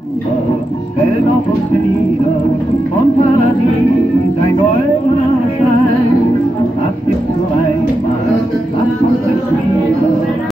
Head of a